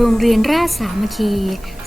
โรงเรียนราชสามัคคี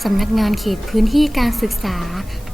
สำนักงานเขตพื้นที่การศึกษา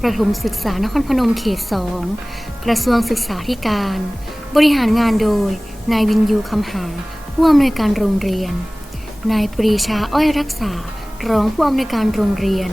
ประถมศึกษานครพนมเขต 2 กระทรวงศึกษาธิการ บริหารงานโดย นายวินยูคำหา ผู้อำนวยการโรงเรียน นายปรีชาอ้อยรักษา รองผู้อำนวยการโรงเรียน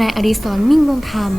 นายอดิศรมิ่งวงธรรม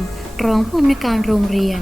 รองผู้อำนวยการโรงเรียน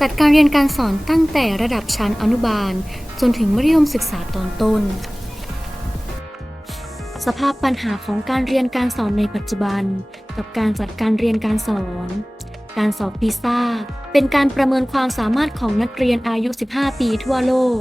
จัดการเรียนการสอนตั้งแต่ระดับชั้นอนุบาล จนถึงมัธยมศึกษาตอนต้น สภาพปัญหาของการเรียนการสอนในปัจจุบัน กับการจัดการเรียนการสอน การสอบพิซซ่า เป็นการประเมินความสามารถของนักเรียนอายุ 15 ปีทั่วโลก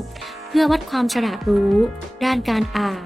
เพื่อวัดความฉลาดรู้ ด้านการอ่าน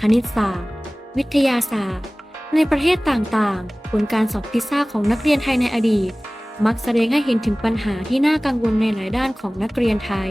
คณิตศาสตร์ วิทยาศาสตร์ ในประเทศต่างๆ ผลการสอบพิซซ่าของนักเรียนไทยในอดีต มักแสดงให้เห็นถึงปัญหาที่น่ากังวลในหลายด้านของนักเรียนไทย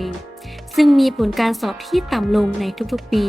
ซึ่งมีผลการสอบที่ต่ำลงในทุกๆปี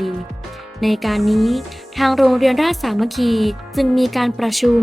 ในการนี้ทางโรงเรียนราชสามัคคีจึงมีการประชุม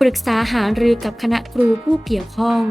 ปรึกษาหารือกับคณะครูผู้เกี่ยวข้อง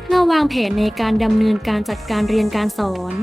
เพื่อวางแผนในการดำเนินการจัดการเรียนการสอน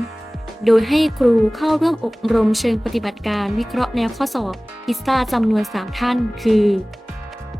โดยให้ครูเข้าร่วมอบรมเชิงปฏิบัติการวิเคราะห์แนวข้อสอบพิซซ่าจำนวน 3 ท่าน คือ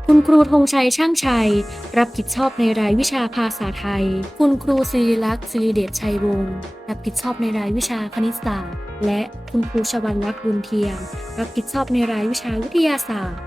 คุณครูธงชัยช่างชัย รับผิดชอบในรายวิชาภาษาไทย คุณครูศิริลักษณ์ศิริเดชชัยวงศ์รับผิดชอบในรายวิชาคณิตศาสตร์ และคุณครูชวันลักษณ์บุญเทียม รับผิดชอบในรายวิชาวิทยาศาสตร์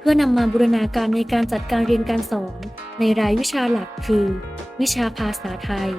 เพื่อนำมาบูรณาการในการจัดการเรียนการสอน ในรายวิชาหลักคือ วิชาภาษาไทย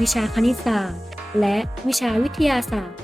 วิชาคณิตศาสตร์ และวิชาวิทยาศาสตร์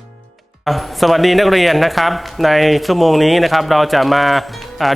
สวัสดีนักเรียนนะครับ ในชั่วโมงนี้นะครับเราจะมา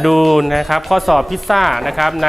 ดูนะครับข้อสอบพิซซ่านะครับใน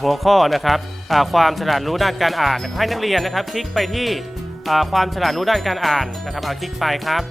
หัวข้อนะครับความฉลาดรู้ด้านการอ่านให้นักเรียนนะครับ คลิกไปที่ความฉลาดรู้ด้านการอ่านนะครับเอาคลิกไปครับ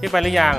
คลิกไปหรือยัง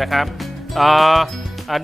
นะครับ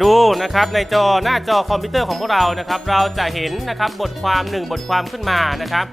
ดูนะครับในจอหน้าจอคอมพิวเตอร์ของพวกเรานะครับ เราจะเห็นนะครับบทความหนึ่งบทความขึ้นมานะครับ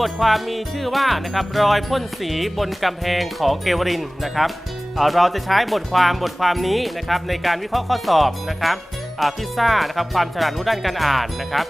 บทความมีชื่อว่านะครับรอยพ่นสีบนกำแพงของเกวรินนะครับเราจะใช้บทความบทความนี้นะครับในการวิเคราะห์ข้อสอบนะครับพิซซ่านะครับความฉลาดรู้ด้านการอ่านนะครับ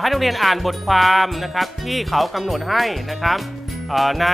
ให้นักเรียนอ่านบทความนะครับที่เขากำหนดให้นะครับใน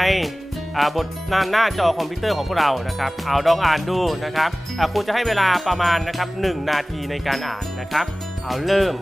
บทหน้าหน้าจอคอมพิวเตอร์ของพวกเรานะครับเอาลองอ่านดูนะครับครูจะให้เวลาประมาณนะครับ1นาทีในการอ่านนะครับเอาเริ่ม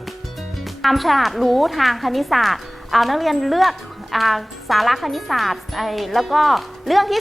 ความฉลาดรู้ทางคณิตศาสตร์เอานักเรียนเลือก สาระคณิตศาสตร์แล้วก็เรื่องที่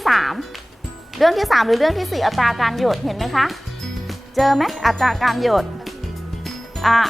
3 เรื่องที่ 3 หรือเรื่องทีสี่4 อัตราการหยดเห็นไหมคะ เจอไหมอัตราการหยด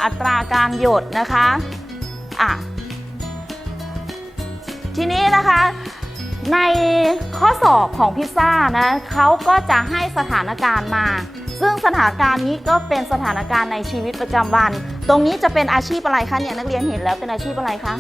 อัตราการหยดนะคะอะทีนี้นะคะในข้อสอบของพิซซ่านะเขาก็จะให้สถานการณ์มา ซึ่งสถานการณ์นี้ก็เป็นสถานการณ์ในชีวิตประจำวัน ตรงนี้จะเป็นอาชีพอะไรคะเนี่ยนักเรียนเห็นแล้วเป็นอาชีพอะไรคะ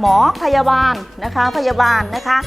หมอพยาบาลนะคะพยาบาลนะคะ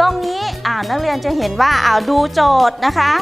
ตรงนี้นักเรียนจะเห็นว่าดูโจทย์นะคะ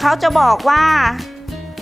เขาจะบอกว่า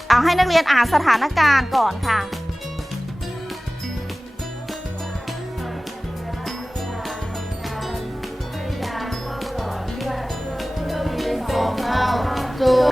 เอาให้นักเรียนอ่านสถานการณ์ก่อนค่ะ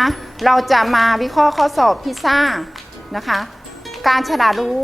นะเราจะมาวิเคราะห์ข้อสอบพิซซ่านะคะ การฉลาดรู้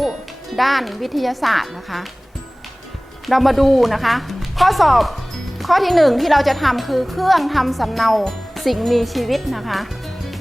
ด้านวิทยาศาสตร์นะคะ เรามาดูนะคะ ข้อสอบข้อที่หนึ่งที่เราจะทำคือเครื่องทำสำเนาสิ่งมีชีวิตนะคะ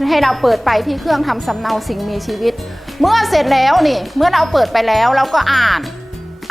ให้เราเปิดไปที่เครื่องทำสำเนาสิ่งมีชีวิต เมื่อเสร็จแล้วนี่เมื่อเราเปิดไปแล้วเราก็อ่าน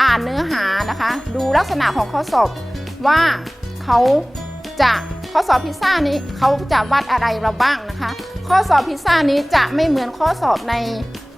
อ่านเนื้อหานะคะ ดูลักษณะของข้อสอบว่าเขาจะข้อสอบพิซซ่านี้เขาจะวัดอะไรเราบ้างนะคะ ข้อสอบพิซซ่านี้จะไม่เหมือนข้อสอบใน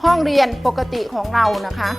ห้องเรียนปกติของเรานะคะ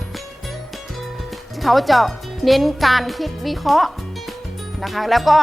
เขาจะเน้นการคิดวิเคราะห์นะคะ แล้วก็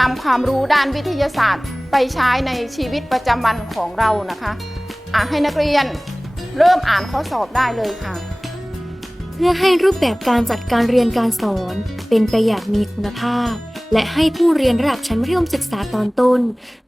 นำความรู้ด้านวิทยาศาสตร์ไปใช้ในชีวิตประจำวันของเรานะคะอะให้นักเรียนเริ่มอ่านข้อสอบได้เลยค่ะ เพื่อให้รูปแบบการจัดการเรียนการสอนเป็นไปอย่างมีคุณภาพ และให้ผู้เรียนระดับชั้นมัธยมศึกษาตอนต้น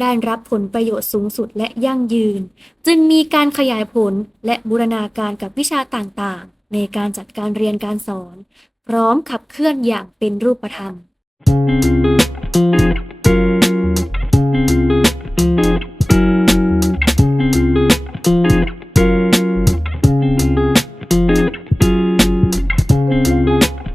ได้รับผลประโยชน์สูงสุดและยั่งยืน จึงมีการขยายผลและบูรณาการกับวิชาต่างๆ ในการจัดการเรียนการสอน พร้อมขับเคลื่อนอย่างเป็นรูปธรรม